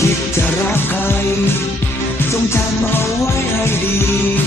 คิดจะรักใครจงจำเอาไว้ให้ดี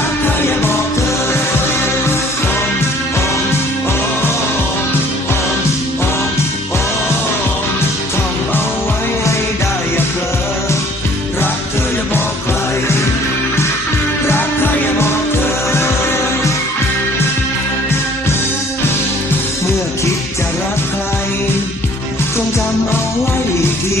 งจำเอาไว้อีกที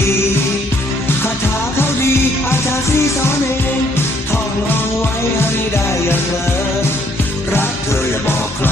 คาถาเขาดีอาจารย์สีสอนเองท่องเอาไว้ให้ได้อย่างเธอรักเธออย่าบอกใคร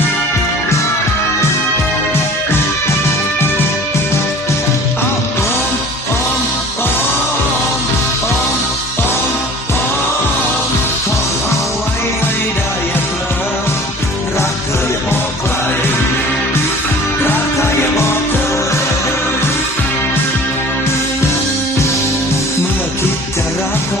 รักใคร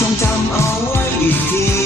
จงจำเอาไว้อีกที